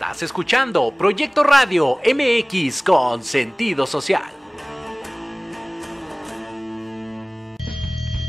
Estás escuchando Proyecto Radio MX con sentido social.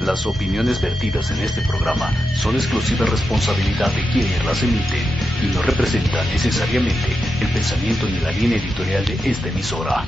Las opiniones vertidas en este programa son exclusiva responsabilidad de quienes las emiten y no representan necesariamente el pensamiento ni la línea editorial de esta emisora.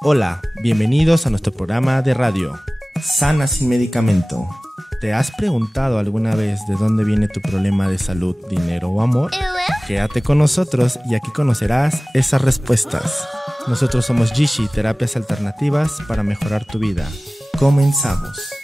Hola, bienvenidos a nuestro programa de radio, Sana sin medicamento. ¿Te has preguntado alguna vez de dónde viene tu problema de salud, dinero o amor? Quédate con nosotros y aquí conocerás esas respuestas. Nosotros somos Gishi, terapias alternativas para mejorar tu vida. Comenzamos.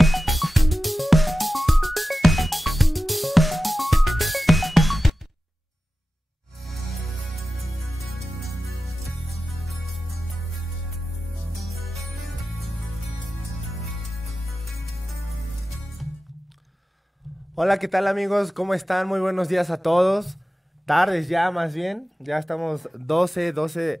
Hola, ¿qué tal amigos? ¿Cómo están? Muy buenos días a todos. Tardes ya, más bien. Ya estamos 12, 12,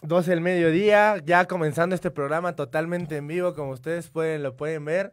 12 del mediodía. Ya comenzando este programa totalmente en vivo, como ustedes pueden, lo pueden ver.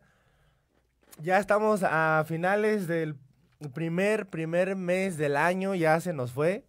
Ya estamos a finales del primer, primer mes del año. Ya se nos fue.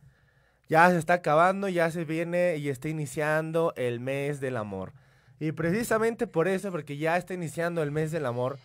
Ya se está acabando, ya se viene y está iniciando el mes del amor. Y precisamente por eso, porque ya está iniciando el mes del amor,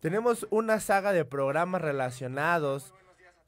tenemos una saga de programas relacionados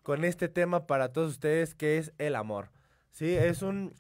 con este tema para todos ustedes que es el amor. Sí, es un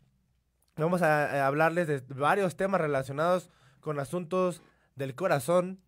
vamos a, hablarles de varios temas relacionados con asuntos del corazón,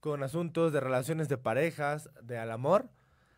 con asuntos de relaciones de parejas, de al amor.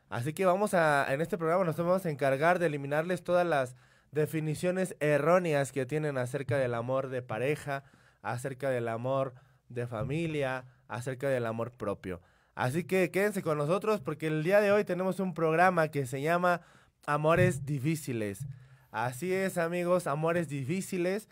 Así que vamos a en este programa nos vamos a encargar de eliminarles todas las definiciones erróneas que tienen acerca del amor de pareja, acerca del amor de familia, acerca del amor propio. Así que quédense con nosotros porque el día de hoy tenemos un programa que se llama Amores Difíciles. Así es, amigos, Amores Difíciles.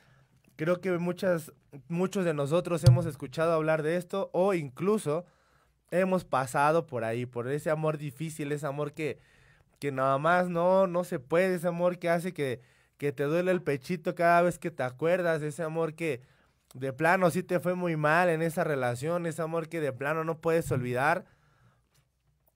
Creo que muchos de nosotros hemos escuchado hablar de esto o incluso hemos pasado por ahí, por ese amor difícil, ese amor que, que nada más no, no se puede, ese amor que hace que, que te duele el pechito cada vez que te acuerdas, ese amor que, de plano sí te fue muy mal en esa relación, ese amor que de plano no puedes olvidar,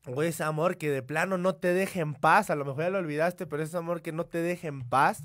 o ese amor que de plano no te deja en paz, a lo mejor ya lo olvidaste, pero ese amor que no te deja en paz,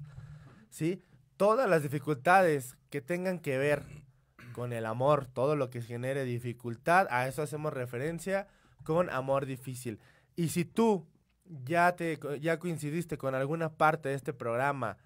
¿sí? Todas las dificultades que tengan que ver con el amor, todo lo que genere dificultad, a eso hacemos referencia con amor difícil. Y si tú ya te ya coincidiste con alguna parte de este programa,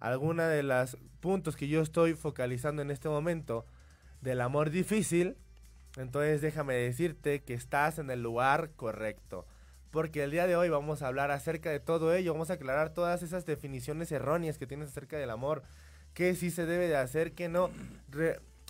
alguna de los puntos que yo estoy focalizando en este momento del amor difícil, entonces déjame decirte que estás en el lugar correcto. Porque el día de hoy vamos a hablar acerca de todo ello, vamos a aclarar todas esas definiciones erróneas que tienes acerca del amor, qué sí se debe de hacer, qué no.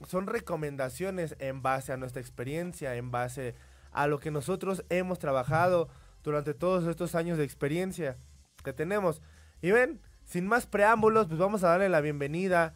son recomendaciones en base a nuestra experiencia, en base a lo que nosotros hemos trabajado durante todos estos años de experiencia que tenemos. Y ven, sin más preámbulos, pues vamos a darle la bienvenida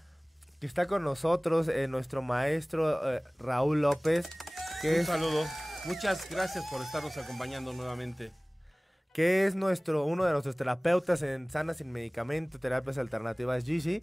que está con nosotros eh, nuestro maestro eh, Raúl López. Que Un saludo. Muchas gracias por estarnos acompañando nuevamente. Que es nuestro, uno de nuestros terapeutas en Sana sin Medicamento, Terapias Alternativas Gigi.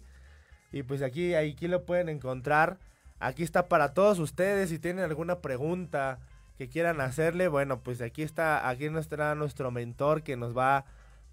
Y pues aquí, aquí lo pueden encontrar. Aquí está para todos ustedes. Si tienen alguna pregunta que quieran hacerle, bueno, pues aquí está, aquí está nuestro mentor que nos va a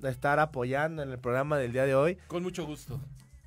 estar apoyando en el programa del día de hoy. Con mucho gusto.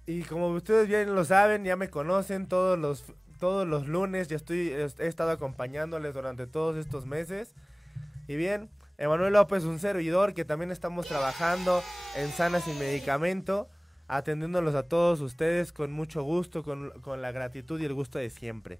Y como ustedes bien lo saben, ya me conocen todos los todos los lunes, ya estoy he estado acompañándoles durante todos estos meses. Y bien, Emanuel López, un servidor que también estamos trabajando en Sana sin Medicamento, atendiéndolos a todos ustedes con mucho gusto, con, con la gratitud y el gusto de siempre.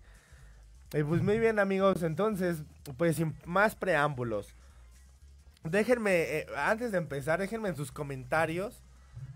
Y pues muy bien amigos, entonces, pues sin más preámbulos. Déjenme, eh, antes de empezar, déjenme en sus comentarios.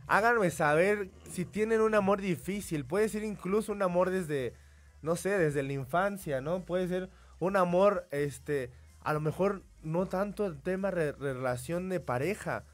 Háganme saber si tienen un amor difícil. Puede ser incluso un amor desde, no sé, desde la infancia, ¿no? Puede ser un amor, este, a lo mejor no tanto el tema de relación de pareja.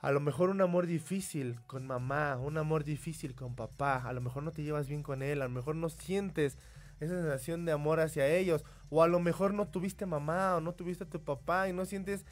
A lo mejor un amor difícil con mamá, un amor difícil con papá. A lo mejor no te llevas bien con él, a lo mejor no sientes esa sensación de amor hacia ellos. O a lo mejor no tuviste mamá o no tuviste a tu papá y no sientes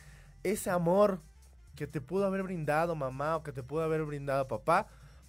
ese amor que te pudo haber brindado mamá o que te pudo haber brindado papá.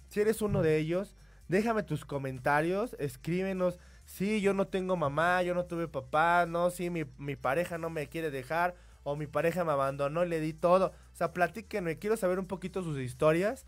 Si eres uno de ellos, déjame tus comentarios, escríbenos. Sí, yo no tengo mamá, yo no tuve papá, no, sí, mi, mi pareja no me quiere dejar, o mi pareja me abandonó, le di todo. sea, platíquenme, quiero saber un poquito sus historias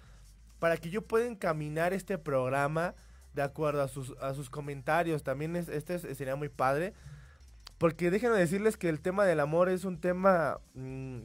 para que yo pueda encaminar este programa de acuerdo a sus, a sus comentarios. También es, este sería muy padre. Porque déjenme decirles que el tema del amor es un tema... Mm,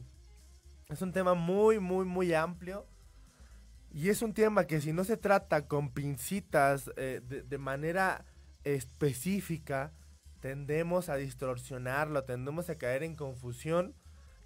es un tema muy, muy, muy amplio. Y es un tema que si no se trata con pincitas eh, de, manera específica, tendemos a distorsionarlo, tendemos a caer en confusión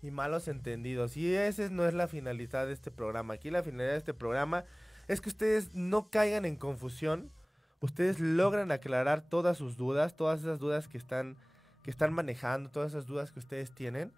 y malos entendidos. Y esa no es la finalidad de este programa. Aquí la finalidad de este programa es que ustedes no caigan en confusión, ustedes logran aclarar todas sus dudas, todas esas dudas que están, que están manejando, todas esas dudas que ustedes tienen.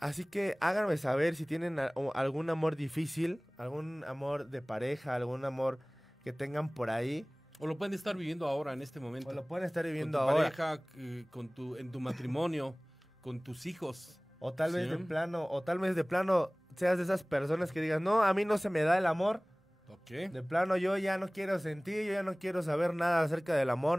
Así que háganme saber si tienen algún amor difícil, algún amor de pareja, algún amor que tengan por ahí. O lo pueden estar viviendo ahora, en este momento. O lo pueden estar viviendo con tu ahora. pareja, eh, con tu, en tu matrimonio, con tus hijos. O tal vez de plano, o tal vez de plano seas de esas personas que digan, no, a mí no se me da el amor. Okay. De plano yo ya no quiero sentir, yo ya no quiero saber nada acerca del amor,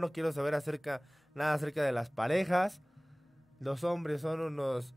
no quiero saber acerca nada acerca de las parejas. Los hombres son unos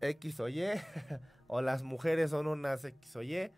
X o Y, o las mujeres son unas X o Y.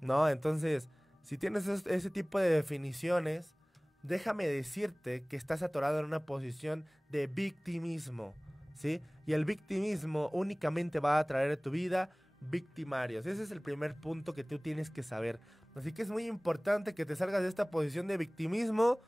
No, entonces, si tienes ese tipo de definiciones, déjame decirte que estás atorado en una posición de victimismo, ¿sí? Y el victimismo únicamente va a traer a tu vida victimarios. Ese es el primer punto que tú tienes que saber. Así que es muy importante que te salgas de esta posición de victimismo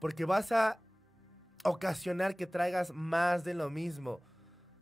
porque vas a ocasionar que traigas más de lo mismo.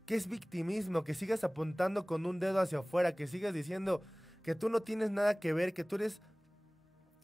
¿Qué es victimismo? Que sigas apuntando con un dedo hacia afuera, que sigas diciendo que tú no tienes nada que ver, que tú eres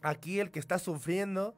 aquí el que está sufriendo.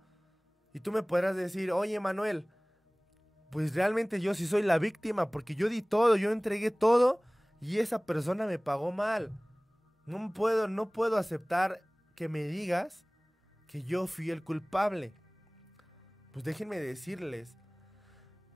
Y tú me podrás decir, oye Manuel, pues realmente yo sí soy la víctima porque yo di todo, yo entregué todo y esa persona me pagó mal. No puedo, no puedo aceptar que me digas que yo fui el culpable. Pues déjenme decirles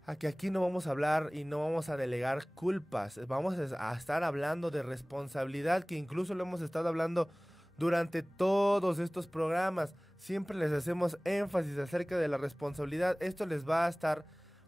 a que aquí no vamos a hablar y no vamos a delegar culpas, vamos a estar hablando de responsabilidad, que incluso lo hemos estado hablando durante todos estos programas. Siempre les hacemos énfasis acerca de la responsabilidad. Esto les va a estar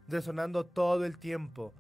resonando todo el tiempo.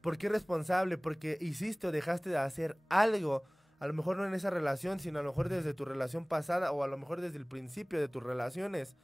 ¿Por qué responsable? Porque hiciste o dejaste de hacer algo. A lo mejor no en esa relación, sino a lo mejor desde tu relación pasada o a lo mejor desde el principio de tus relaciones.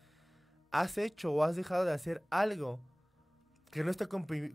Has hecho o has dejado de hacer algo que no está,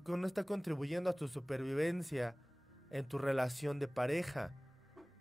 no está contribuyendo a tu supervivencia en tu relación de pareja.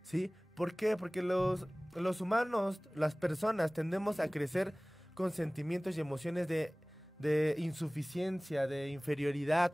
¿Sí? ¿Por qué? Porque los, los humanos, las personas, tendemos a crecer con sentimientos y emociones de, de insuficiencia, de inferioridad.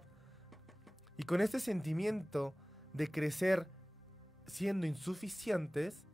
Y con este sentimiento de crecer siendo insuficientes,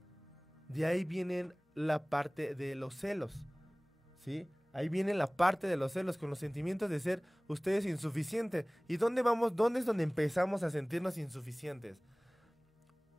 de ahí vienen la parte de los celos. ¿Sí? Ahí viene la parte de los celos, con los sentimientos de ser ustedes insuficientes. ¿Y dónde vamos? ¿Dónde es donde empezamos a sentirnos insuficientes?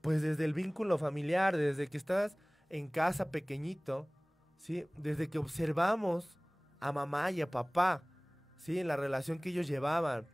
Pues desde el vínculo familiar, desde que estás en casa pequeñito, ¿sí? Desde que observamos a mamá y a papá, ¿sí? En la relación que ellos llevaban.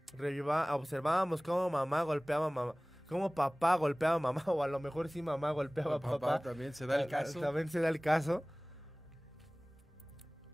observábamos cómo mamá golpeaba a mamá, cómo papá golpeaba a mamá, o a lo mejor sí mamá golpeaba a papá. papá. También se da el caso. También se da el caso.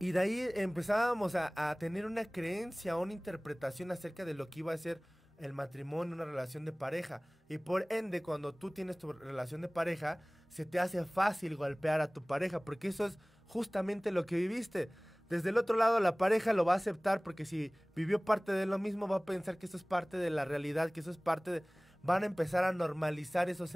Y de ahí empezábamos a, tener una creencia, una interpretación acerca de lo que iba a ser el matrimonio, una relación de pareja. Y por ende, cuando tú tienes tu relación de pareja, se te hace fácil golpear a tu pareja, porque eso es justamente lo que viviste. Desde el otro lado, la pareja lo va a aceptar porque si vivió parte de lo mismo, va a pensar que eso es parte de la realidad, que eso es parte de... Van a empezar a normalizar esos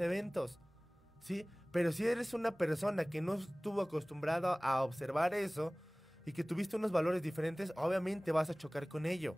eventos, ¿sí? Pero si eres una persona que no estuvo acostumbrada a observar eso, y que tuviste unos valores diferentes, obviamente vas a chocar con ello.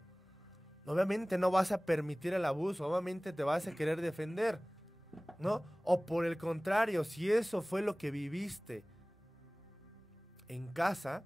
Obviamente no vas a permitir el abuso, obviamente te vas a querer defender, ¿no? O por el contrario, si eso fue lo que viviste en casa,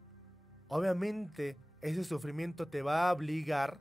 obviamente ese sufrimiento te va a obligar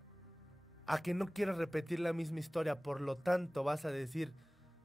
a que no quieras repetir la misma historia, por lo tanto vas a decir,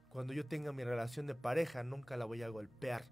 cuando yo tenga mi relación de pareja, nunca la voy a golpear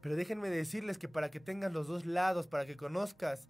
pero déjenme decirles que para que tengas los dos lados, para que conozcas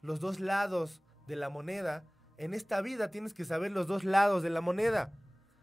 los dos lados de la moneda, en esta vida tienes que saber los dos lados de la moneda.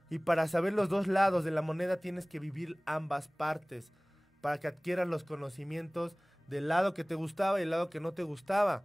Y para saber los dos lados de la moneda tienes que vivir ambas partes, para que adquieras los conocimientos del lado que te gustaba y el lado que no te gustaba.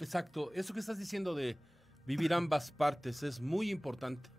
Exacto, eso que estás diciendo de vivir ambas partes es muy importante.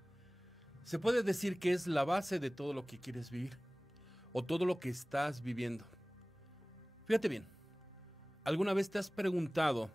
se puede decir que es la base de todo lo que quieres vivir o todo lo que estás viviendo. Fíjate bien, ¿alguna vez te has preguntado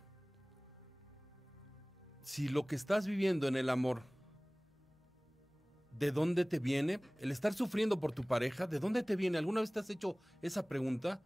si lo que estás viviendo en el amor, ¿de dónde te viene? El estar sufriendo por tu pareja, ¿de dónde te viene? ¿Alguna vez te has hecho esa pregunta?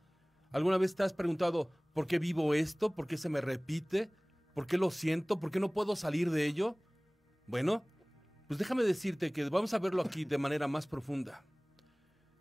¿Alguna vez te has preguntado por qué vivo esto? ¿Por qué se me repite? ¿Por qué lo siento? ¿Por qué no puedo salir de ello? Bueno, pues déjame decirte que vamos a verlo aquí de manera más profunda.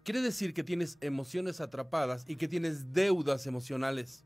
Quiere decir que tienes emociones atrapadas y que tienes deudas emocionales.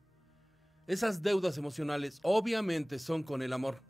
Esas deudas emocionales obviamente son con el amor.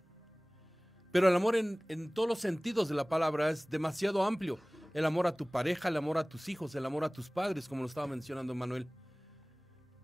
Pero el amor en, todos los sentidos de la palabra es demasiado amplio. El amor a tu pareja, el amor a tus hijos, el amor a tus padres, como lo estaba mencionando Manuel.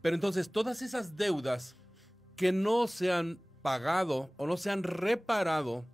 Pero entonces todas esas deudas que no se han pagado o no se han reparado,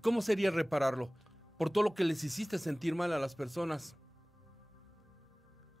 ¿cómo sería repararlo? Por todo lo que les hiciste sentir mal a las personas.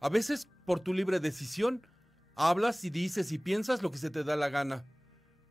A veces, por tu libre decisión, hablas y dices y piensas lo que se te da la gana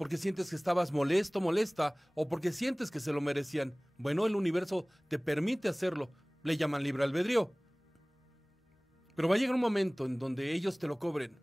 porque sientes que estabas molesto, molesta, o porque sientes que se lo merecían. Bueno, el universo te permite hacerlo. Le llaman libre albedrío. Pero va a llegar un momento en donde ellos te lo cobren.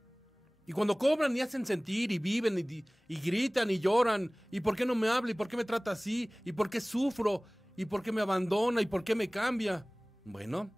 Y cuando cobran y hacen sentir y viven y, gritan y lloran, ¿y por qué no me habla? ¿Y por qué me trata así? ¿Y por qué sufro? ¿Y por qué me abandona? ¿Y por qué me cambia? Bueno,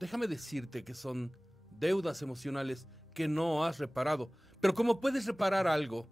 déjame decirte que son deudas emocionales que no has reparado. Pero ¿cómo puedes reparar algo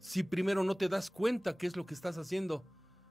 si primero no te das cuenta qué es lo que estás haciendo,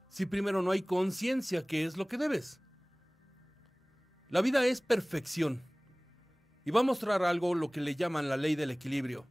si primero no hay conciencia qué es lo que debes. La vida es perfección y va a mostrar algo lo que le llaman la ley del equilibrio.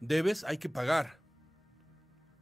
Debes, hay que pagar.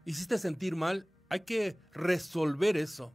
Hiciste sentir mal, hay que resolver eso.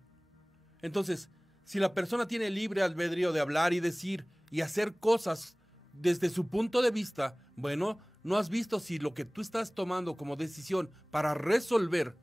Entonces, si la persona tiene libre albedrío de hablar y decir y hacer cosas desde su punto de vista, bueno, no has visto si lo que tú estás tomando como decisión para resolver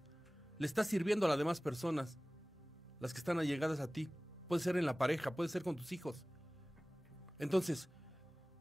le está sirviendo a las demás personas, las que están allegadas a ti. Puede ser en la pareja, puede ser con tus hijos. Entonces,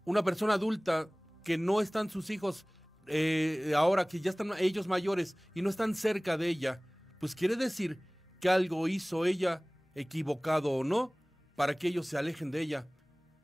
una persona adulta que no están sus hijos eh, ahora que ya están ellos mayores y no están cerca de ella, pues quiere decir que algo hizo ella, equivocado o no, para que ellos se alejen de ella.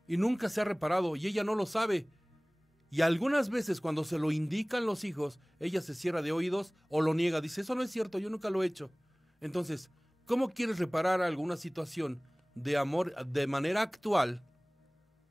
Y nunca se ha reparado y ella no lo sabe. Y algunas veces cuando se lo indican los hijos, ella se cierra de oídos o lo niega, dice, eso no es cierto, yo nunca lo he hecho. Entonces, ¿cómo quieres reparar alguna situación de amor de manera actual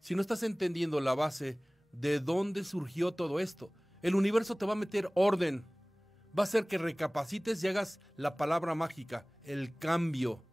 si no estás entendiendo la base de dónde surgió todo esto? El universo te va a meter orden, va a hacer que recapacites y hagas la palabra mágica, el cambio.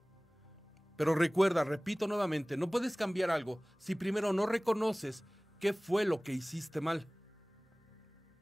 Pero recuerda, repito nuevamente, no puedes cambiar algo si primero no reconoces qué fue lo que hiciste mal.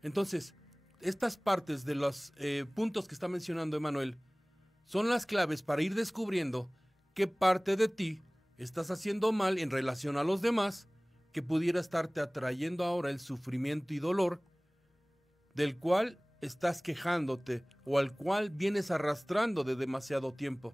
Entonces, estas partes de los eh, puntos que está mencionando Emanuel son las claves para ir descubriendo qué parte de ti estás haciendo mal en relación a los demás que pudiera estarte atrayendo ahora el sufrimiento y dolor del cual estás quejándote o al cual vienes arrastrando de demasiado tiempo.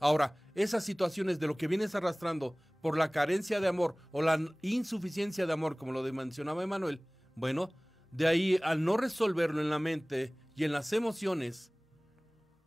Ahora, esas situaciones de lo que vienes arrastrando por la carencia de amor o la insuficiencia de amor, como lo mencionaba Emanuel, bueno, de ahí al no resolverlo en la mente y en las emociones,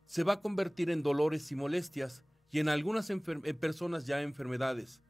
se va a convertir en dolores y molestias y en algunas personas ya enfermedades.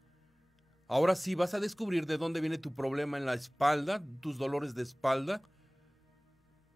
Ahora sí vas a descubrir de dónde viene tu problema en la espalda, tus dolores de espalda,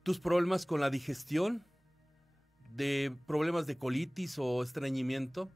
tus problemas con la digestión, de problemas de colitis o estreñimiento,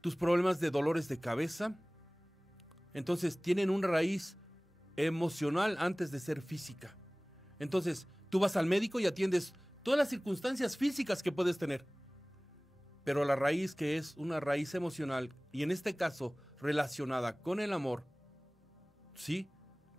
tus problemas de dolores de cabeza, entonces tienen una raíz emocional antes de ser física. Entonces, tú vas al médico y atiendes todas las circunstancias físicas que puedes tener. Pero la raíz que es una raíz emocional, y en este caso relacionada con el amor, sí,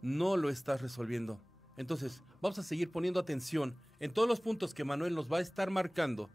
no lo estás resolviendo. Entonces, vamos a seguir poniendo atención en todos los puntos que Manuel nos va a estar marcando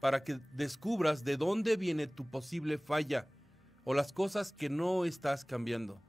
para que descubras de dónde viene tu posible falla o las cosas que no estás cambiando.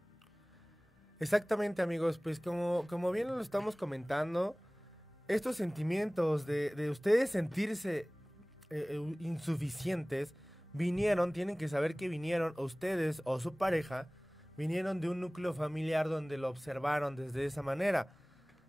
Exactamente amigos, pues como, como bien lo estamos comentando, estos sentimientos de, ustedes sentirse eh, eh, insuficientes vinieron, tienen que saber que vinieron ustedes o su pareja, vinieron de un núcleo familiar donde lo observaron desde esa manera.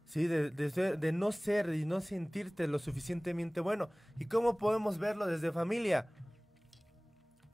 ¿Sí? De, de, no ser y no sentirte lo suficientemente bueno. ¿Y cómo podemos verlo desde familia?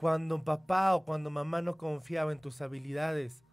cuando papá o cuando mamá no confiaba en tus habilidades.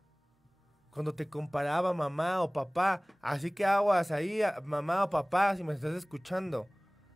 Cuando te comparaba mamá o papá. Así que aguas ahí, mamá o papá, si me estás escuchando.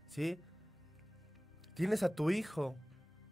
¿Sí? Tienes a tu hijo.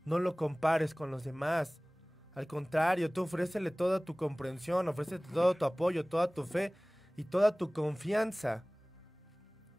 No lo compares con los demás. Al contrario, tú ofrécele toda tu comprensión, ofrécele todo tu apoyo, toda tu fe y toda tu confianza.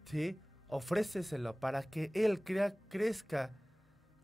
¿Sí? Ofréceselo para que él crea, crezca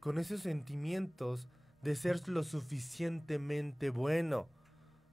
con esos sentimientos de ser lo suficientemente bueno,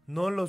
no lo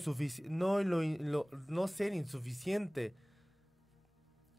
no, lo, no ser insuficiente,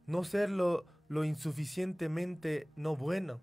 no ser lo, lo insuficientemente no bueno.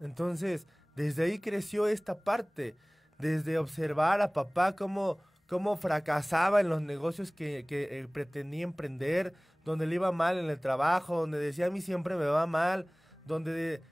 Entonces, desde ahí creció esta parte, desde observar a papá cómo, cómo fracasaba en los negocios que, eh, pretendía emprender, donde le iba mal en el trabajo, donde decía a mí siempre me va mal, donde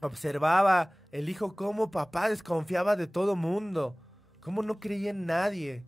observaba el hijo cómo papá desconfiaba de todo mundo, cómo no creía en nadie.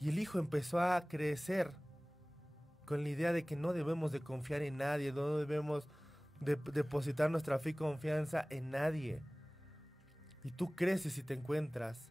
Y el hijo empezó a crecer con la idea de que no debemos de confiar en nadie, no debemos de depositar nuestra fe y confianza en nadie. Y tú creces si te encuentras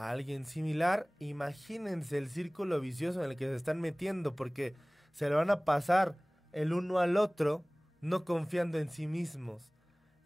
a alguien similar, imagínense el círculo vicioso en el que se están metiendo, porque se le van a pasar el uno al otro no confiando en sí mismos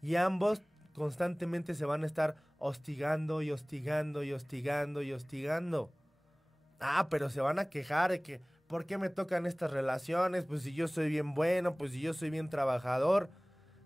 y ambos constantemente se van a estar hostigando y hostigando y hostigando y hostigando. Ah, pero se van a quejar de que, ¿por qué me tocan estas relaciones? Pues si yo soy bien bueno, pues si yo soy bien trabajador.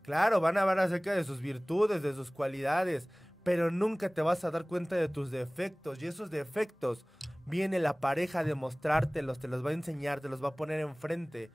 Claro, van a hablar acerca de sus virtudes, de sus cualidades, pero nunca te vas a dar cuenta de tus defectos. Y esos defectos viene la pareja a demostrártelos, te los va a enseñar, te los va a poner enfrente.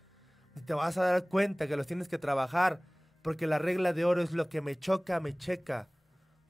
Y te vas a dar cuenta que los tienes que trabajar porque la regla de oro es lo que me choca, me checa.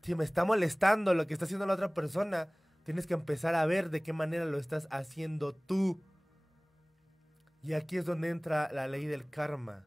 Si me está molestando lo que está haciendo la otra persona, tienes que empezar a ver de qué manera lo estás haciendo tú. Y aquí es donde entra la ley del karma.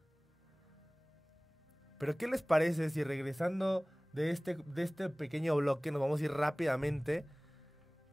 Pero ¿qué les parece si regresando de este, de este pequeño bloque nos vamos a ir rápidamente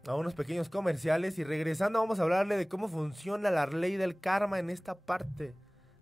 a unos pequeños comerciales y regresando vamos a hablarle de cómo funciona la ley del karma en esta parte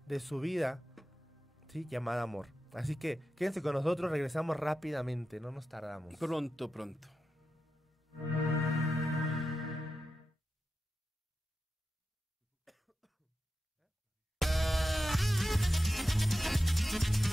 de su vida, ¿sí? llamada amor. Así que quédense con nosotros, regresamos rápidamente, no nos tardamos. Pronto, pronto.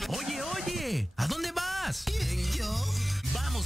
Oye, oye, ¿a dónde.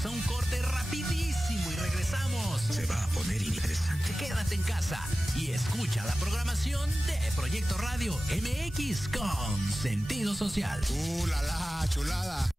Vamos a un corte rapidísimo y regresamos. Se va a poner interesante. Quédate en casa y escucha la programación de Proyecto Radio MX con sentido social. ¡Uh, la, la chulada!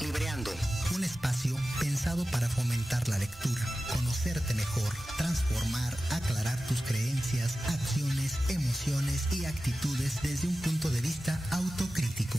Libreando. Un espacio pensado para fomentar la lectura, conocerte mejor, transformar, aclarar tus creencias, acciones, emociones y actitudes desde un punto de vista autocrítico.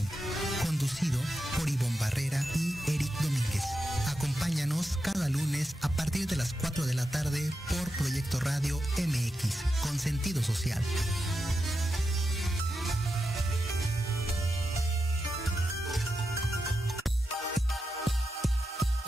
Conducido por Ivonne Barrera y Eric Domínguez. Acompáñanos cada lunes a partir de las 4 de la tarde por Proyecto Radio MX, con sentido social.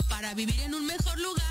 Para vivir en un mejor lugar,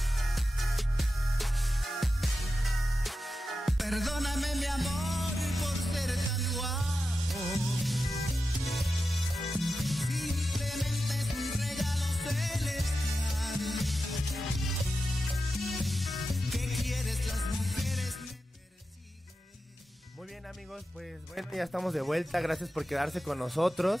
Muy bien amigos, pues bueno, ya estamos de vuelta, gracias por quedarse con nosotros.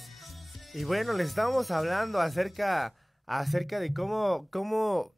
Y bueno, les estamos hablando acerca, acerca de cómo, cómo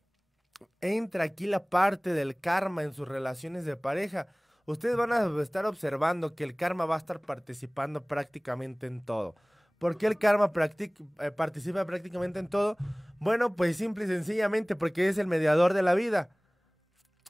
entra aquí la parte del karma en sus relaciones de pareja. ustedes van a estar observando que el karma va a estar participando prácticamente en todo. ¿Por qué el karma practic- eh, participa prácticamente en todo? Bueno, pues simple y sencillamente porque es el mediador de la vida.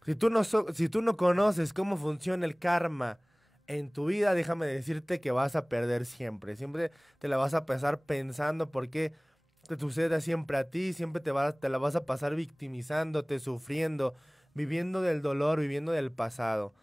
Si tú no, so- si tú no conoces cómo funciona el karma en tu vida, déjame decirte que vas a perder siempre. Siempre te la vas a pasar pensando por qué te sucede siempre a ti, siempre te, la vas a pasar victimizándote, sufriendo, viviendo del dolor, viviendo del pasado.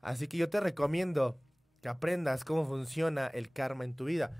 Así que yo te recomiendo que aprendas cómo funciona el karma en tu vida.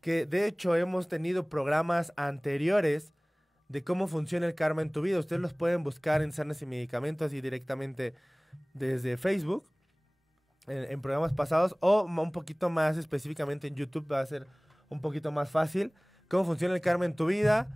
Que de hecho hemos tenido programas anteriores de cómo funciona el karma en tu vida. Ustedes los pueden buscar en Sanas y Medicamentos y directamente desde Facebook, en, programas pasados, o un poquito más específicamente en YouTube va a ser un poquito más fácil. Cómo funciona el karma en tu vida.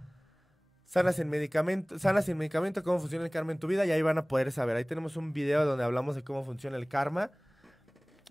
Sanas en medicamento, sanas sin medicamento, cómo funciona el karma en tu vida, y ahí van a poder saber. Ahí tenemos un video donde hablamos de cómo funciona el karma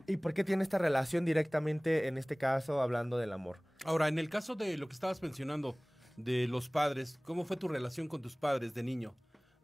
y por qué tiene esta relación directamente, en este caso, hablando del amor. Ahora, en el caso de lo que estabas mencionando, de los padres, ¿cómo fue tu relación con tus padres de niño?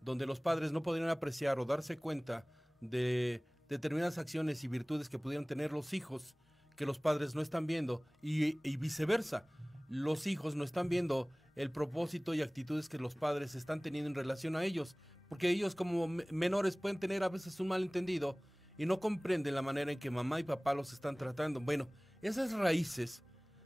Donde los padres no podrían apreciar o darse cuenta de determinadas acciones y virtudes que pudieran tener los hijos que los padres no están viendo y, y viceversa. Los hijos no están viendo el propósito y actitudes que los padres están teniendo en relación a ellos, porque ellos como me- menores pueden tener a veces un malentendido y no comprenden la manera en que mamá y papá los están tratando. Bueno, esas raíces,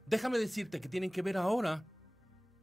déjame decirte que tienen que ver ahora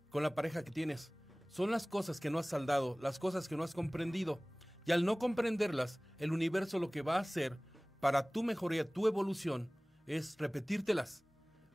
con la pareja que tienes. Son las cosas que no has saldado, las cosas que no has comprendido. Y al no comprenderlas, el universo lo que va a hacer para tu mejoría, tu evolución, es repetírtelas.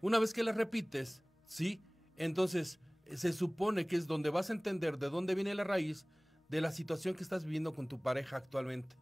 Una vez que las repites, ¿sí? Entonces se supone que es donde vas a entender de dónde viene la raíz de la situación que estás viviendo con tu pareja actualmente.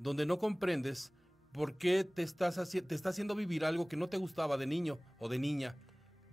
Donde no comprendes por qué te, estás te está haciendo vivir algo que no te gustaba de niño o de niña.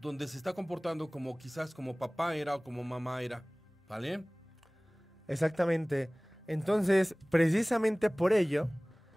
Donde se está comportando como quizás como papá era o como mamá era. ¿Vale? Exactamente. Entonces, precisamente por ello,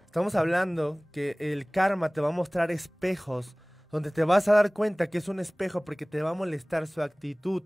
estamos hablando que el karma te va a mostrar espejos, donde te vas a dar cuenta que es un espejo porque te va a molestar su actitud.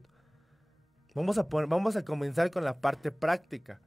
Vamos a, pon- vamos a comenzar con la parte práctica,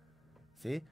¿sí?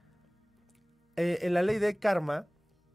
Eh, en la ley de karma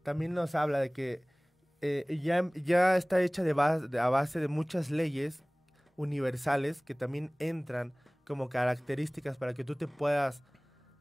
también nos habla de que eh, ya, ya está hecha a base de muchas leyes universales que también entran como características para que tú te puedas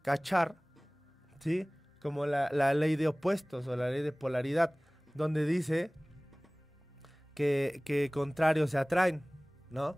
cachar, ¿sí? Como la, la ley de opuestos o la ley de polaridad, donde dice que, que contrarios se atraen, ¿no?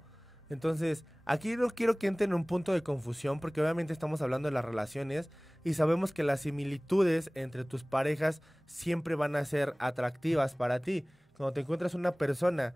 Entonces, aquí no quiero que entren en un punto de confusión, porque obviamente estamos hablando de las relaciones y sabemos que las similitudes entre tus parejas siempre van a ser atractivas para ti. Cuando te encuentras una persona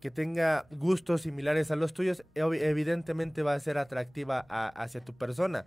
que tenga gustos similares a los tuyos, evi- evidentemente va a ser atractiva hacia tu persona.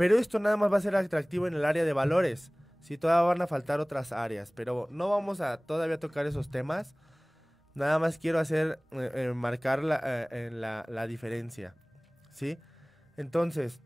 Pero esto nada más va a ser atractivo en el área de valores. Sí, todavía van a faltar otras áreas, pero no vamos a todavía tocar esos temas. Nada más quiero hacer, eh, eh, marcar la, eh, la, la diferencia. ¿Sí? Entonces,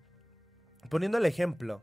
poniendo el ejemplo,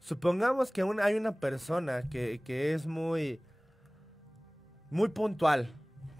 supongamos que hay una persona que, que es muy, muy puntual.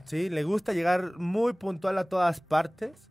¿Sí? Le gusta llegar muy puntual a todas partes.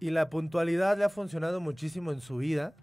Y la puntualidad le ha funcionado muchísimo en su vida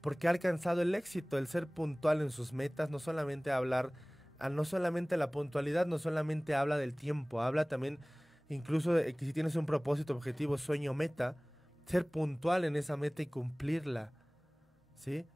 porque ha alcanzado el éxito, el ser puntual en sus metas, no solamente hablar, ah, no solamente la puntualidad, no solamente habla del tiempo, habla también incluso que si tienes un propósito, objetivo, sueño, meta, ser puntual en esa meta y cumplirla, ¿sí?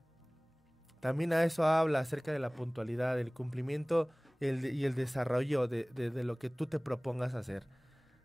También a eso habla acerca de la puntualidad, el cumplimiento y el, desarrollo de, de- de lo que tú te propongas hacer,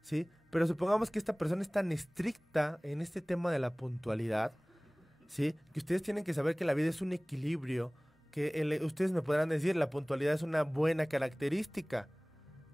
¿sí? Pero supongamos que esta persona es tan estricta en este tema de la puntualidad, ¿sí? Que ustedes tienen que saber que la vida es un equilibrio, que ustedes me podrán decir, la puntualidad es una buena característica,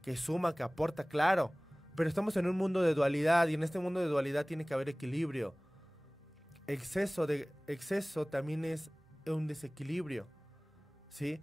que suma, que aporta, claro, pero estamos en un mundo de dualidad y en este mundo de dualidad tiene que haber equilibrio. Exceso de exceso también es un desequilibrio, ¿sí?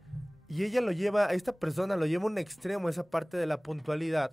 Y ella lo lleva, esta persona lo lleva a un extremo, esa parte de la puntualidad,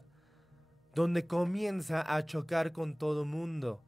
donde comienza a chocar con todo mundo,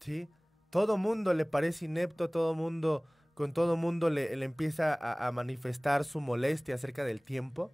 ¿sí? Todo mundo le parece inepto, todo mundo, con todo mundo le, empieza a, a manifestar su molestia acerca del tiempo,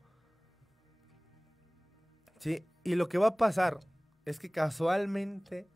¿sí? Y lo que va a pasar es que casualmente,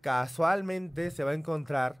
casualmente se va a encontrar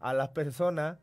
a la persona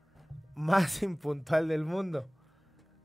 más impuntual del mundo.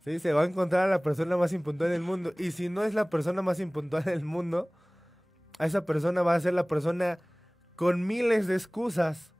Sí, se va a encontrar a la persona más impuntual del mundo. Y si no es la persona más impuntual del mundo, a esa persona va a ser la persona con miles de excusas.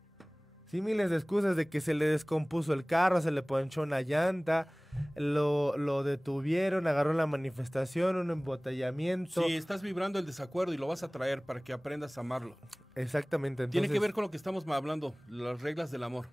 Sí, miles de excusas de que se le descompuso el carro, se le ponchó una llanta, lo, lo detuvieron, agarró la manifestación, un embotellamiento. Sí, estás vibrando el desacuerdo y lo vas a traer para que aprendas a amarlo. Exactamente. Tiene que ver con lo que estamos hablando, las reglas del amor.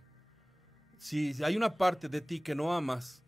Si hay una parte de ti que no amas,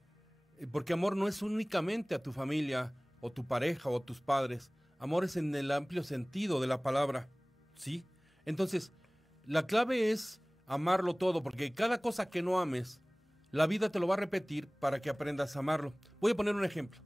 eh, porque amor no es únicamente a tu familia o tu pareja o tus padres, amor es en el amplio sentido de la palabra, ¿sí? Entonces, la clave es amarlo todo, porque cada cosa que no ames, la vida te lo va a repetir para que aprendas a amarlo. Voy a poner un ejemplo.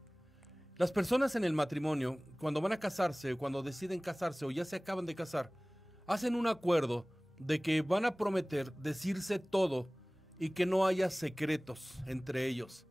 Las personas en el matrimonio, cuando van a casarse, cuando deciden casarse o ya se acaban de casar, hacen un acuerdo de que van a prometer decirse todo y que no haya secretos entre ellos.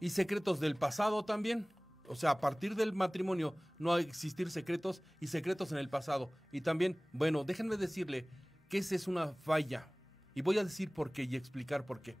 Y secretos del pasado también. O sea, a partir del matrimonio no hay existir secretos y secretos en el pasado. Y también, bueno, déjenme decirle que esa es una falla. Y voy a decir por qué y explicar por qué.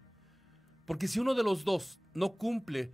Porque si uno de los dos no cumple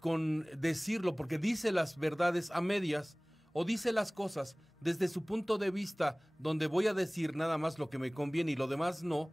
con decirlo, porque dice las verdades a medias, o dice las cosas desde su punto de vista, donde voy a decir nada más lo que me conviene y lo demás no,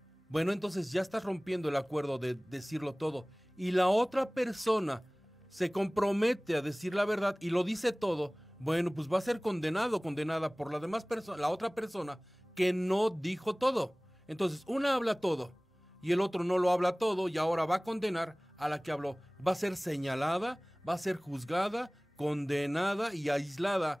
bueno, entonces ya estás rompiendo el acuerdo de decirlo todo. Y la otra persona se compromete a decir la verdad y lo dice todo, bueno, pues va a ser condenado, condenada por la demás persona, la otra persona que no dijo todo. Entonces, una habla todo y el otro no lo habla todo y ahora va a condenar a la que habló. Va a ser señalada, va a ser juzgada, condenada y aislada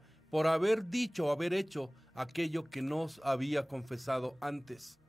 por haber dicho o haber hecho aquello que nos había confesado antes.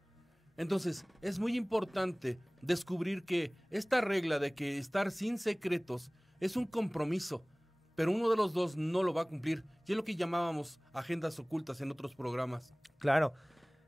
Entonces, es muy importante descubrir que esta regla de que estar sin secretos es un compromiso, pero uno de los dos no lo va a cumplir. Y es lo que llamábamos agendas ocultas en otros programas. Claro.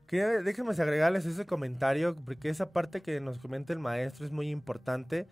Quería- déjenme agregarles ese comentario, porque esa parte que nos comenta el maestro es muy importante.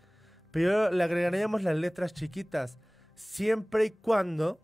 Pero le agregaríamos las letras chiquitas. Siempre y cuando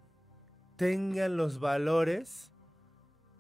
tengan los valores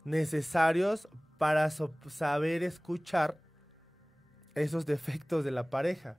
necesarios para saber escuchar esos defectos de la pareja.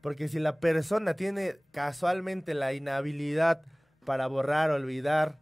Porque si la persona tiene casualmente la inhabilidad para borrar, olvidar,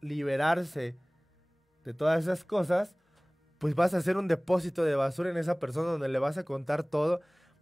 liberarse de todas esas cosas, pues vas a hacer un depósito de basura en esa persona donde le vas a contar todo.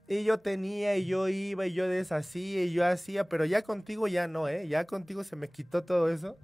Y yo tenía, y yo iba, y yo deshacía, y yo hacía, pero ya contigo ya no, ¿eh? Ya contigo se me quitó todo eso.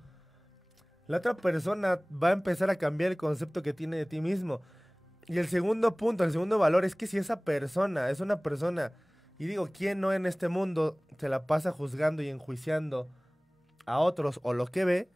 La otra persona va a empezar a cambiar el concepto que tiene de ti mismo. Y el segundo punto, el segundo valor es que si esa persona es una persona, y digo, ¿quién no en este mundo se la pasa juzgando y enjuiciando a otros o lo que ve?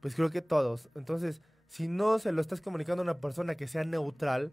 Pues creo que todos. Entonces, si no se lo estás comunicando a una persona que sea neutral,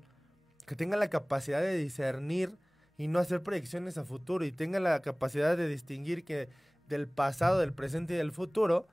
que tenga la capacidad de discernir y no hacer proyecciones a futuro y tenga la capacidad de distinguir que del pasado, del presente y del futuro,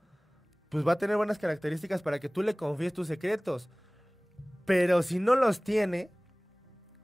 pues va a tener buenas características para que tú le confíes tus secretos. Pero si no los tiene,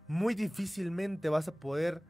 muy difícilmente vas a poder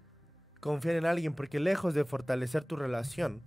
confiar en alguien porque lejos de fortalecer tu relación,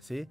¿sí?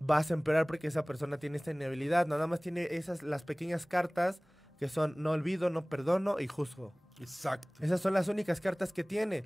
Vas a empeorar porque esa persona tiene esta inhabilidad, nada más tiene esas las pequeñas cartas que son no olvido, no perdono y juzgo. Exacto. Esas son las únicas cartas que tiene.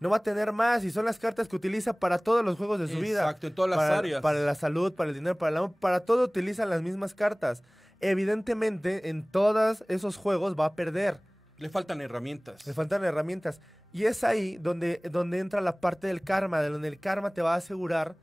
No va a tener más y son las cartas que utiliza para todos los juegos de su vida. Exacto, en todas las para, áreas. Para la salud, para el dinero, para el amor, para todo utilizan las mismas cartas. Evidentemente, en todos esos juegos va a perder. Le faltan herramientas. Le faltan herramientas. Y es ahí donde, donde entra la parte del karma, de donde el karma te va a asegurar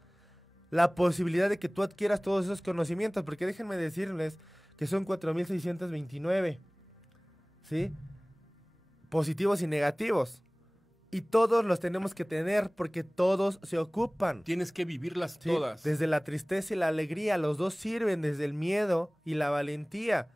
la posibilidad de que tú adquieras todos esos conocimientos. Porque déjenme decirles que son 4.629. ¿Sí? Positivos y negativos. Y todos los tenemos que tener porque todos se ocupan. Tienes que vivirlas Sí, todas. Desde la tristeza y la alegría, los dos sirven, desde el miedo y la valentía.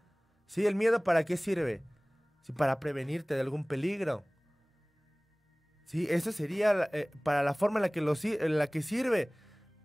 ¿Sí? ¿El miedo para qué sirve? Sí, para prevenirte de algún peligro. Sí, eso sería eh, para la forma en la que, lo, en la que sirve.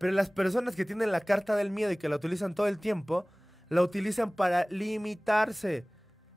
Pero las personas que tienen la carta del miedo y que la utilizan todo el tiempo, la utilizan para limitarse,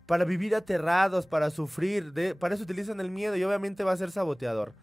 para vivir aterrados, para sufrir. De, para eso utilizan el miedo y obviamente va a ser saboteador.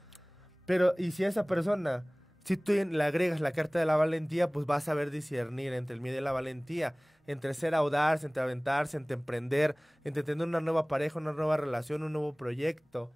Pero, y si a esa persona, si tú le agregas la carta de la valentía, pues vas a saber discernir entre el miedo y la valentía, entre ser audaz, entre aventarse, entre emprender, entre tener una nueva pareja, una nueva relación, un nuevo proyecto.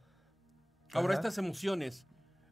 Ahora, Ajá. estas emociones,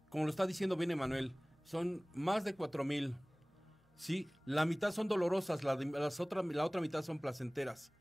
como lo está diciendo bien Emanuel, son más de cuatro mil. Sí, la mitad son dolorosas, la, las otra, la otra mitad son placenteras.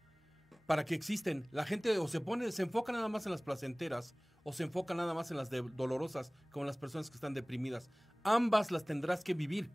Para que existen, la gente o se pone, se enfoca nada más en las placenteras o se enfoca nada más en las dolorosas, como las personas que están deprimidas. Ambas las tendrás que vivir.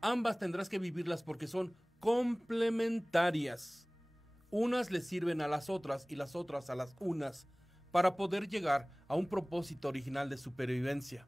Ambas tendrás que vivirlas porque son complementarias. Unas le sirven a las otras y las otras a las unas para poder llegar a un propósito original de supervivencia.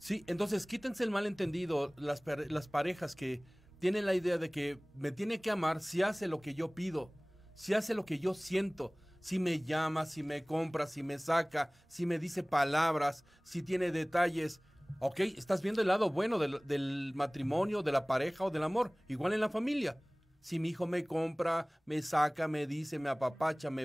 Sí, entonces quítense el malentendido, las, las parejas que tienen la idea de que me tiene que amar si hace lo que yo pido, si hace lo que yo siento, si me llama, si me compra, si me saca, si me dice palabras, si tiene detalles. Ok, estás viendo el lado bueno del, del matrimonio, de la pareja o del amor, igual en la familia. Si mi hijo me compra, me saca, me dice, me apapacha, me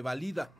valida.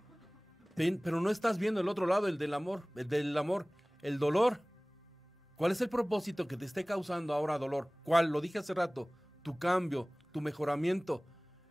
Pero no estás viendo el otro lado, el del amor, el del amor, el dolor. ¿Cuál es el propósito que te esté causando ahora dolor? ¿Cuál? Lo dije hace rato, tu cambio, tu mejoramiento.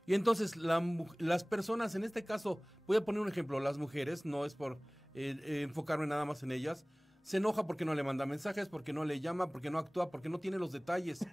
Y entonces las personas, en este caso, voy a poner un ejemplo, las mujeres, no es por eh, eh, enfocarme nada más en ellas, se enoja porque no le manda mensajes, porque no le llama, porque no actúa, porque no tiene los detalles.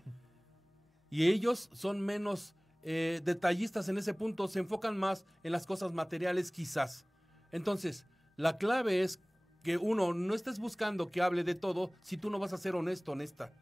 Y ellos son menos eh, detallistas en ese punto, se enfocan más en las cosas materiales quizás. Entonces, la clave es que uno, no estés buscando que hable de todo si tú no vas a ser honesto, honesta.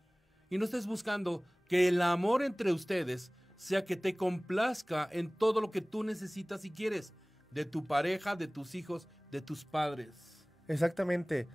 Y no estés buscando que el amor entre ustedes sea que te complazca en todo lo que tú necesitas y quieres, de tu pareja, de tus hijos, de tus padres. Exactamente.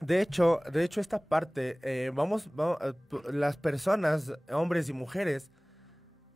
De hecho, de hecho esta parte, eh, vamos, vamos, eh, las personas, hombres y mujeres,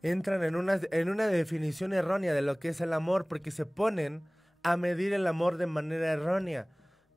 entran en una, en una definición errónea de lo que es el amor, porque se ponen a medir el amor de manera errónea.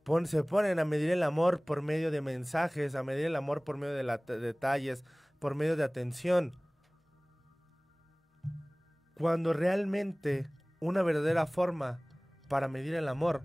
Pon- se ponen a medir el amor por medio de mensajes, a medir el amor por medio de la- de detalles, por medio de atención. Cuando realmente una verdadera forma para medir el amor,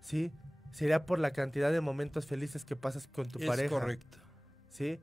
¿sí? Sería por la cantidad de momentos felices que pasas con tu es pareja. correcto. ¿sí?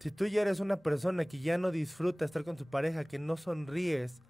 Si tú ya eres una persona que ya no disfruta estar con tu pareja, que no sonríes,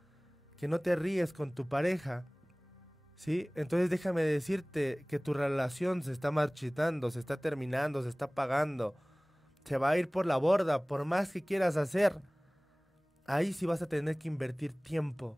que no te ríes con tu pareja, ¿sí? Entonces déjame decirte que tu relación se está marchitando, se está terminando, se está apagando, se va a ir por la borda, por más que quieras hacer. Ahí sí vas a tener que invertir tiempo.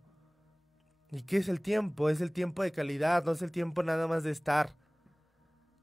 ¿Y qué es el tiempo? Es el tiempo de calidad, no es el tiempo nada más de estar.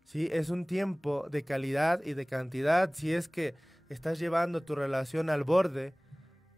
Sí, es un tiempo de calidad y de cantidad. Si es que estás llevando tu relación al borde,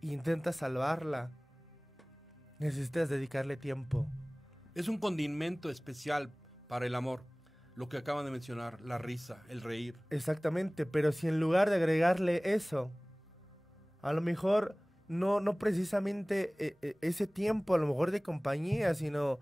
intenta salvarla. Necesitas dedicarle tiempo. Es un condimento especial para el amor. Lo que acaban de mencionar, la risa, el reír. Exactamente, pero si en lugar de agregarle eso, a lo mejor no, no precisamente eh, eh, ese tiempo, a lo mejor de compañía, sino,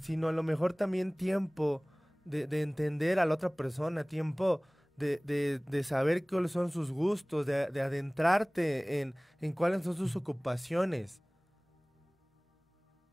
sino a lo mejor también tiempo de, de entender a la otra persona, tiempo de, de, de saber cuáles son sus gustos, de, de adentrarte en, en cuáles son sus ocupaciones.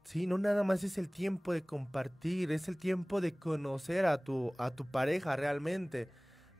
Sí, no nada más es el tiempo de compartir, es el tiempo de conocer a tu, a tu pareja realmente.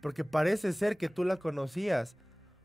Porque parece ser que tú la conocías,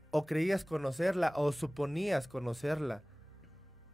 o creías conocerla, o suponías conocerla.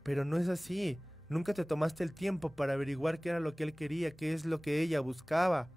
Pero no es así. Nunca te tomaste el tiempo para averiguar qué era lo que él quería, qué es lo que ella buscaba.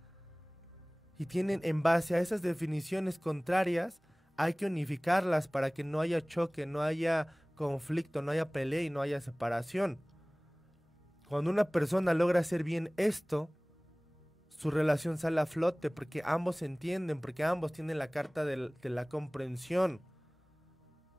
Y tienen, en base a esas definiciones contrarias, hay que unificarlas para que no haya choque, no haya conflicto, no haya pelea y no haya separación. Cuando una persona logra hacer bien esto, su relación sale a flote porque ambos se entienden, porque ambos tienen la carta de la comprensión,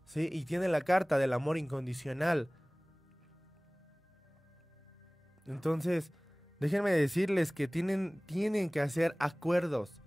¿sí? Y tienen la carta del amor incondicional. Entonces, déjenme decirles que tienen, tienen que hacer acuerdos,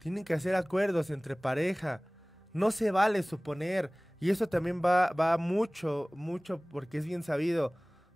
tienen que hacer acuerdos entre pareja. No se vale suponer, y eso también va, va mucho, mucho, porque es bien sabido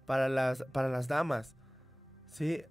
para las, para las damas, ¿sí?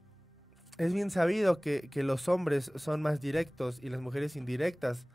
Es bien sabido que, que los hombres son más directos y las mujeres indirectas,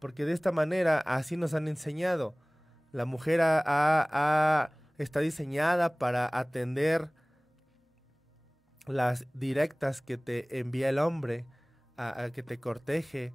porque de esta manera así nos han enseñado. La mujer ha- ha- está diseñada para atender las directas que te envía el hombre, a, a que te corteje,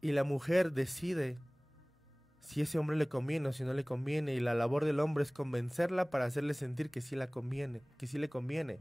y la mujer decide si ese hombre le conviene o si no le conviene, y la labor del hombre es convencerla para hacerle sentir que sí la conviene, que sí le conviene.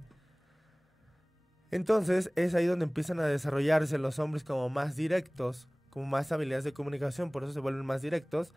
Entonces es ahí donde empiezan a desarrollarse los hombres como más directos, como más habilidades de comunicación, por eso se vuelven más directos.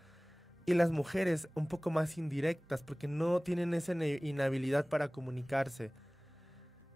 Y las mujeres un poco más indirectas, porque no tienen esa inhabilidad para comunicarse.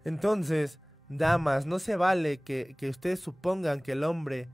Entonces, damas, no se vale que, que ustedes supongan que el hombre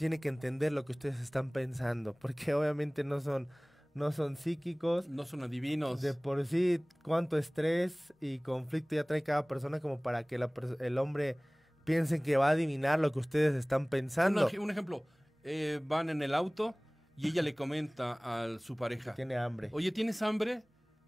tiene que entender lo que ustedes están pensando, porque obviamente no son, no son psíquicos. No son adivinos. De por sí, cuánto estrés y conflicto ya trae cada persona como para que la el hombre piense que va a adivinar lo que ustedes están pensando. un ejemplo, eh, van en el auto y ella le comenta a su pareja, Tiene hambre. oye, ¿tienes hambre?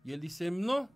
Y él dice, no.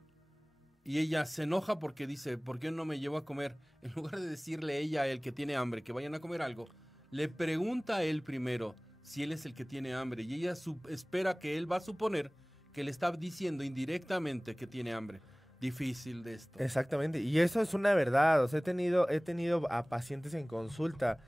Y ella se enoja porque dice, ¿por qué no me llevo a comer? En lugar de decirle ella él que tiene hambre, que vayan a comer algo, le pregunta a él primero si él es el que tiene hambre. Y ella espera que él va a suponer que le está diciendo indirectamente que tiene hambre. Difícil de esto. Exactamente, y eso es una verdad. O sea, he tenido, he tenido a pacientes en consulta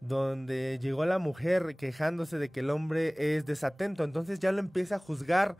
donde llegó la mujer quejándose de que el hombre es desatento. Entonces ya lo empieza a juzgar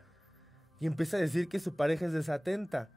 y empieza a decir que su pareja es desatenta.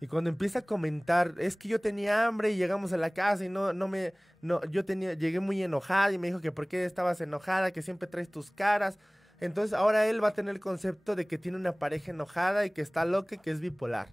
Y cuando empieza a comentar, es que yo tenía hambre y llegamos a la casa y no, no me, no, yo tenía, llegué muy enojada y me dijo que por qué estabas enojada, que siempre traes tus caras. Entonces ahora él va a tener el concepto de que tiene una pareja enojada y que está loca y que es bipolar.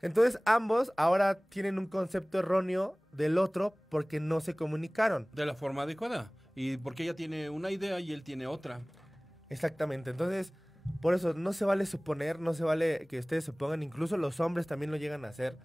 Entonces ambos ahora tienen un concepto erróneo del otro porque no se comunicaron. De la forma adecuada. Y porque ella tiene una idea y él tiene otra. Exactamente. Entonces, por eso no se vale suponer, no se vale que ustedes se pongan, incluso los hombres también lo llegan a hacer.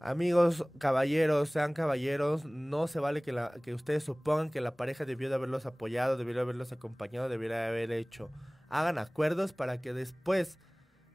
Amigos, caballeros, sean caballeros, no se vale que, la, que ustedes supongan que la pareja debió de haberlos apoyado, debió de haberlos acompañado, debió de haber hecho. Hagan acuerdos para que después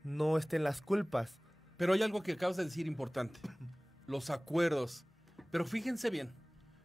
no estén las culpas. Pero hay algo que acabas de decir importante. Los acuerdos. Pero fíjense bien.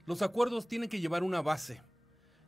Los acuerdos tienen que llevar una base.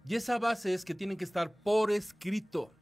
Y esa base es que tienen que estar por escrito.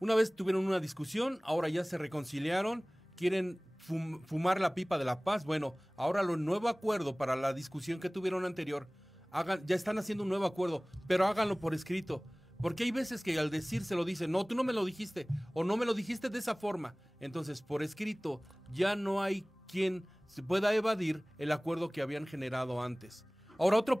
Una vez tuvieron una discusión, ahora ya se reconciliaron, quieren fum- fumar la pipa de la paz. Bueno, ahora lo nuevo acuerdo para la discusión que tuvieron anterior, hagan, ya están haciendo un nuevo acuerdo, pero háganlo por escrito. Porque hay veces que al decírselo dicen, no, tú no me lo dijiste, o no me lo dijiste de esa forma. Entonces, por escrito, ya no hay quien se pueda evadir el acuerdo que habían generado antes. Ahora, otro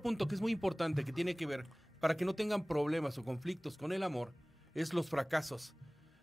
punto que es muy importante, que tiene que ver, para que no tengan problemas o conflictos con el amor, es los fracasos.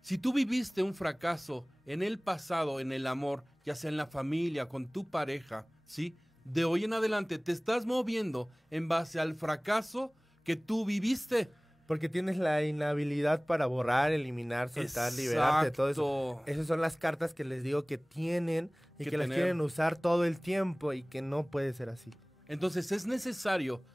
Si tú viviste un fracaso en el pasado, en el amor, ya sea en la familia, con tu pareja, ¿sí? De hoy en adelante te estás moviendo en base al fracaso que tú viviste. Porque tienes la inhabilidad para borrar, eliminar, soltar, liberarte, todo eso. Esas son las cartas que les digo que tienen y Que que, las quieren usar todo el tiempo y que no puede ser así. Entonces es necesario,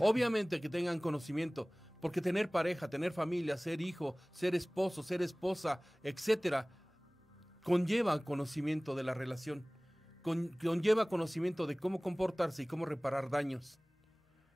obviamente, que tengan conocimiento, porque tener pareja, tener familia, ser hijo, ser esposo, ser esposa, etcétera, conlleva conocimiento de la relación, con- conlleva conocimiento de cómo comportarse y cómo reparar daños.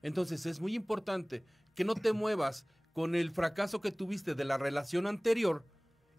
Entonces es muy importante que no te muevas con el fracaso que tuviste de la relación anterior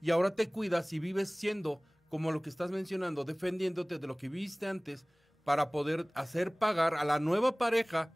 y ahora te cuidas y vives siendo como lo que estás mencionando, defendiéndote de lo que viviste antes para poder hacer pagar a la nueva pareja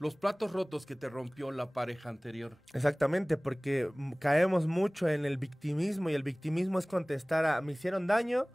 los platos rotos que te rompió la pareja anterior. Exactamente, porque mm, caemos mucho en el victimismo y el victimismo es contestar a me hicieron daño,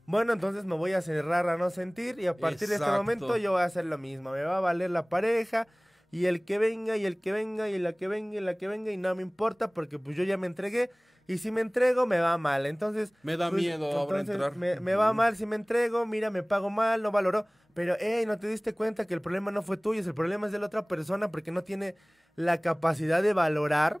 bueno, entonces me voy a cerrar a no sentir y a partir de este Exacto. momento yo voy a hacer lo mismo, me va a valer la pareja y el que venga y el que venga y la que venga y la que venga y no me importa porque pues yo ya me entregué y si me entrego me va mal, entonces Me da pues, miedo ahora entonces, entrar. Me, me va mal si me entrego, mira, me pago mal, no valoró. Pero, hey, ¿no te diste cuenta que el problema no fue tuyo? El problema es de la otra persona porque no tiene la capacidad de valorar.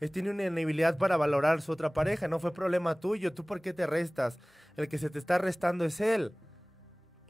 Es, tiene una inhabilidad para valorar su otra pareja. No fue problema tuyo. ¿Tú por qué te restas? El que se te está restando es él.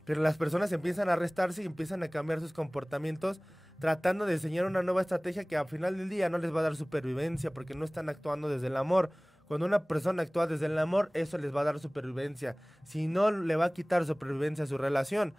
Pero las personas empiezan a restarse y empiezan a cambiar sus comportamientos tratando de diseñar una nueva estrategia que al final del día no les va a dar supervivencia porque no están actuando desde el amor. Cuando una persona actúa desde el amor, eso les va a dar supervivencia. Si no, le va a quitar supervivencia a su relación.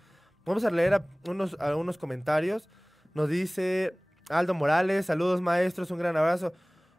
Vamos a leer a unos, a unos comentarios. Nos dice Aldo Morales, saludos maestros, un gran abrazo.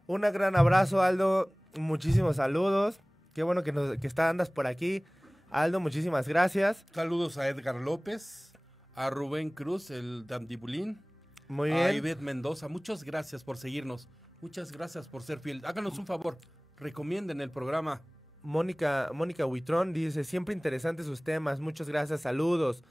Un gran abrazo, Aldo. Muchísimos saludos. Qué bueno que, nos, que está, andas por aquí. Aldo, muchísimas gracias. Saludos a Edgar López, a Rubén Cruz, el Dandibulín, Muy a bien. Ivette Mendoza. Muchas gracias por seguirnos. Muchas gracias por ser fiel. Háganos un favor, recomienden el programa. Mónica, Mónica Huitrón dice, siempre interesantes sus temas, muchas gracias, saludos.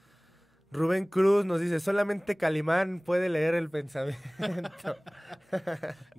Rubén Cruz nos dice, solamente Calimán puede leer el pensamiento.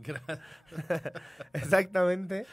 Exactamente,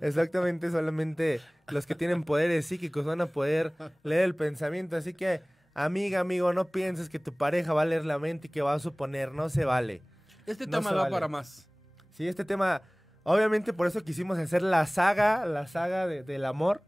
exactamente, solamente los que tienen poderes psíquicos van a poder leer el pensamiento. Así que, amiga, amigo, no pienses que tu pareja va a leer la mente y que va a suponer, no se vale. Este No tema vale. para más. Sí, este tema, obviamente por eso quisimos hacer la saga, la saga de- del amor.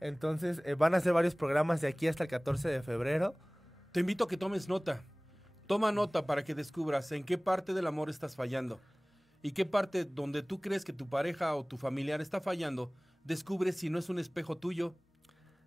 Entonces, eh, van a hacer varios programas de aquí hasta el 14 de febrero. Te invito a que tomes nota. Toma nota para que descubras en qué parte del amor estás fallando. Y qué parte donde tú crees que tu pareja o tu familiar está fallando, descubre si no es un espejo tuyo.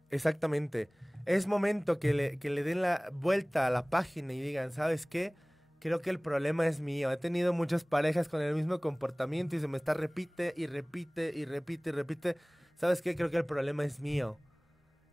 Exactamente. Es momento que le, que le den la vuelta a la página y digan, ¿sabes qué? Creo que el problema es mío. He tenido muchas parejas con el mismo comportamiento y se me está repite y repite y repite y repite. ¿Sabes qué? Creo que el problema es mío.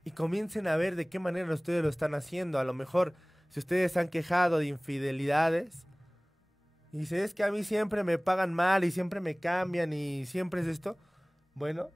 Y comiencen a ver de qué manera ustedes lo están haciendo. A lo mejor, si ustedes han quejado de infidelidades, y dice, es que a mí siempre me pagan mal y siempre me cambian y siempre es esto. Bueno,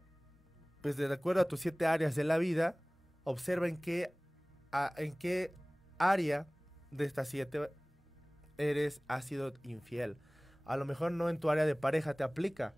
pues de acuerdo a tus siete áreas de la vida, observa en qué, en qué área de estas siete eres, has sido infiel. A lo mejor no en tu área de pareja te aplica,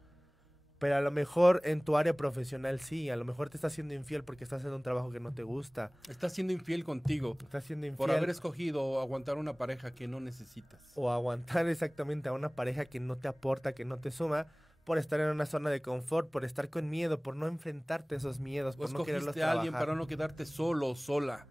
pero a lo mejor en tu área profesional sí. A lo mejor te estás siendo infiel porque estás haciendo un trabajo que no te gusta. Estás siendo infiel contigo Estás siendo infiel. por haber escogido o aguantar una pareja que no necesitas. o aguantar exactamente a una pareja que no te aporta, que no te suma, por estar en una zona de confort, por estar con miedo, por no enfrentarte a esos miedos, O por no quererlos escogiste a alguien trabajar. para no quedarte solo o sola.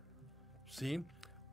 ¿Sí?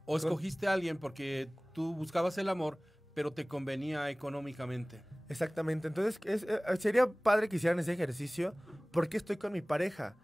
O escogiste a alguien porque tú buscabas el amor, pero te convenía económicamente. Exactamente. Entonces, es- eh, sería padre que hicieran ese ejercicio. ¿Por qué estoy con mi pareja?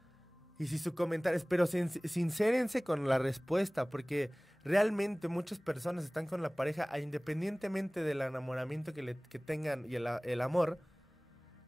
Y si su comentario es, pero sin- sincérense con la respuesta, porque realmente muchas personas están con la pareja, independientemente del enamoramiento que, tengan y el, el amor,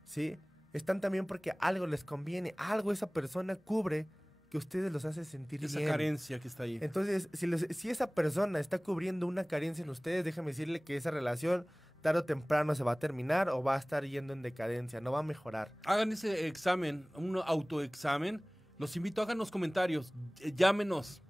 ¿sí? Están también porque algo les conviene, algo esa persona cubre que ustedes los hace sentir Esa bien. carencia que está ahí. Entonces, si, los- si esa persona está cubriendo una carencia en ustedes, déjame decirle que esa relación tarde o temprano se va a terminar o va a estar yendo en decadencia, no va a mejorar. Hagan ese examen, un autoexamen. Los invito, hagan los comentarios, ll- llámenos.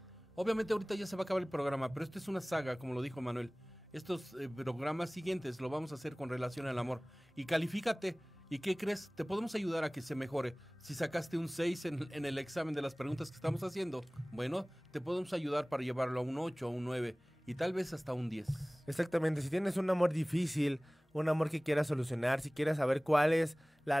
Obviamente ahorita ya se va a acabar el programa, pero esto es una saga, como lo dijo Manuel. Estos eh, programas siguientes lo vamos a hacer con relación al amor. Y califícate. ¿Y qué crees? Te podemos ayudar a que se mejore. Si sacaste un 6 en, en el examen de las preguntas que estamos haciendo, bueno, te podemos ayudar para llevarlo a un 8, a un 9 y tal vez hasta un 10. Exactamente, si tienes un amor difícil, un amor que quieras solucionar, si quieres saber cuál es la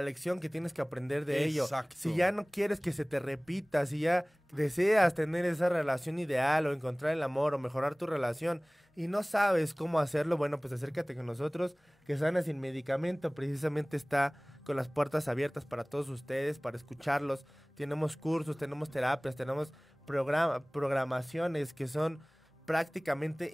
lección que tienes que aprender de ello, Exacto. si ya no quieres que se te repita, si ya deseas tener esa relación ideal o encontrar el amor o mejorar tu relación y no sabes cómo hacerlo, bueno, pues acércate con nosotros, que Sana Sin Medicamento precisamente está con las puertas abiertas para todos ustedes, para escucharlos. Tenemos cursos, tenemos terapias, tenemos programa, programaciones que son prácticamente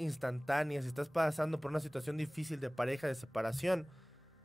instantáneas. Si estás pasando por una situación difícil de pareja, de separación,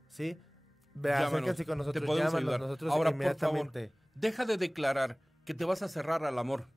¿sí? Ve, acérquense con nosotros, llámanos ayudar. nosotros Ahora, por favor, inmediatamente. Deja de declarar que te vas a cerrar al amor.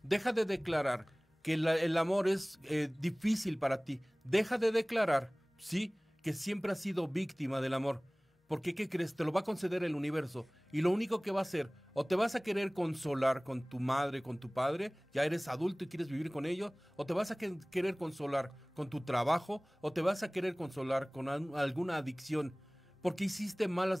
Deja de declarar que el amor es eh, difícil para ti. Deja de declarar, sí, que siempre has sido víctima del amor. Porque, ¿qué crees? Te lo va a conceder el universo. Y lo único que va a hacer, o te vas a querer consolar con tu madre, con tu padre, ya eres adulto y quieres vivir con ellos, o te vas a que- querer consolar con tu trabajo, o te vas a querer consolar con al- alguna adicción. Porque hiciste malas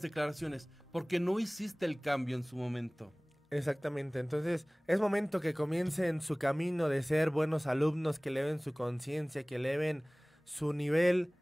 declaraciones, porque no hiciste el cambio en su momento. Exactamente, entonces es momento que comiencen su camino de ser buenos alumnos, que eleven su conciencia, que eleven su nivel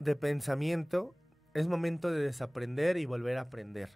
de pensamiento. Es momento de desaprender y volver a aprender.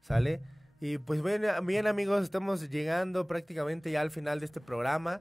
¿Sale? Y pues bien, bien amigos, estamos llegando prácticamente ya al final de este programa.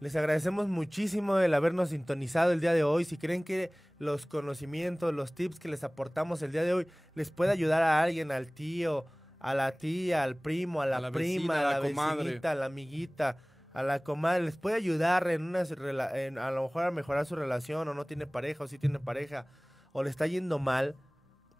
Les agradecemos muchísimo el habernos sintonizado el día de hoy. Si creen que los conocimientos, los tips que les aportamos el día de hoy les puede ayudar a alguien, al tío, a la tía, al primo, a la, A la prima, vecina, a la, comadre. vecinita, a la amiguita, a la comadre, les puede ayudar en una rela- en, a lo mejor a mejorar su relación o no tiene pareja o sí tiene pareja o le está yendo mal.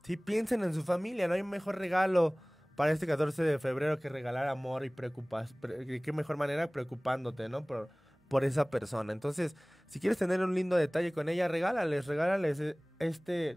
Si piensen en su familia, no hay mejor regalo para este 14 de febrero que regalar amor y preocupas, pre- qué mejor manera preocupándote, ¿no? Por, por esa persona. Entonces, si quieres tener un lindo detalle con ella, regálales, regálales eh, este,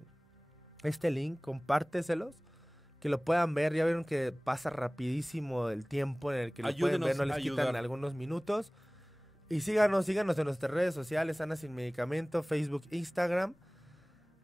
este link, compárteselos, que lo puedan ver. Ya vieron que pasa rapidísimo el tiempo en el que lo pueden ver, no les quitan algunos minutos. Y síganos, síganos en nuestras redes sociales, Sana Sin Medicamento, Facebook, Instagram.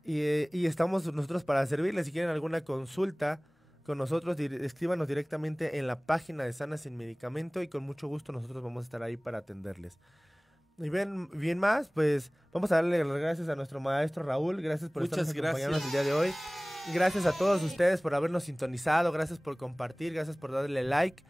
Y, eh, y estamos nosotros para servirles. Si quieren alguna consulta con nosotros, dir- escríbanos directamente en la página de Sana Sin Medicamento y con mucho gusto nosotros vamos a estar ahí para atenderles. Y bien, bien más, pues vamos a darle las gracias a nuestro maestro Raúl. Gracias por Muchas estarnos gracias. el día de hoy. Gracias a todos ustedes por habernos sintonizado. Gracias por compartir. Gracias por darle like.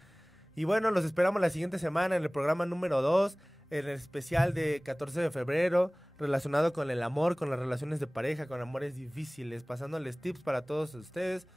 Y bueno, los esperamos la siguiente semana en el programa número 2, en el especial de 14 de febrero, relacionado con el amor, con las relaciones de pareja, con amores difíciles, pasándoles tips para todos ustedes,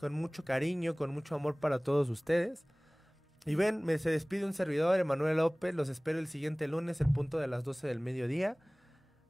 con mucho cariño, con mucho amor para todos ustedes. Y ven, me se despide un servidor, Emanuel López, los espero el siguiente lunes, el punto de las 12 del mediodía.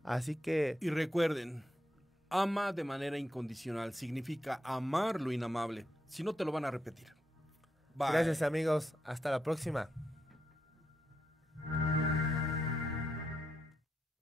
Así que Y recuerden, ama de manera incondicional. Significa amar lo inamable. Si no, te lo van a repetir. Bye. gracias amigos, hasta la próxima.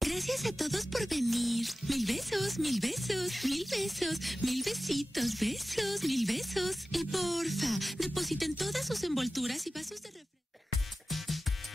Gracias a todos por venir. Mil besos, mil besos, mil besos, mil besitos, besos, mil besos. Y porfa, depositen todas sus envolturas y vasos de refresco.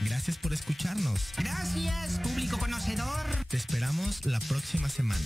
Gracias por escucharnos. Gracias, público conocedor. Te esperamos la próxima semana.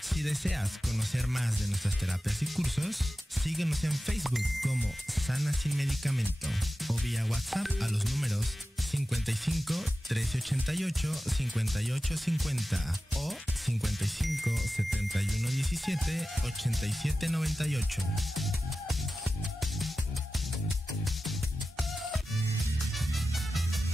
Si deseas conocer más de nuestras terapias y cursos, síguenos en Facebook como Sana Sin Medicamento o vía WhatsApp a los números 55 1388 5850 o 55 71 17 87 98.